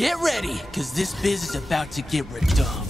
Get ready, cause this biz is about to get redone.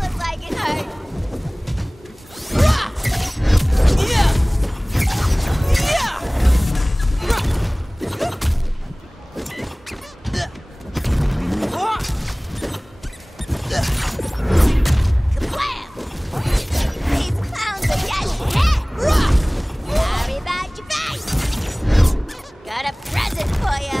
Present for you.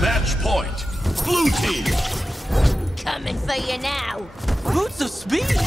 Match point. Blue team. Coming for you now. Boots of speed!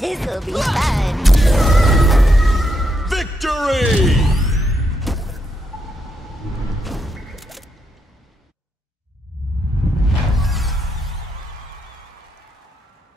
This'll be fun. Victory!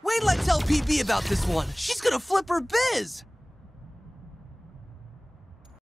Wait till I tell PB about this one. She's gonna flip her biz!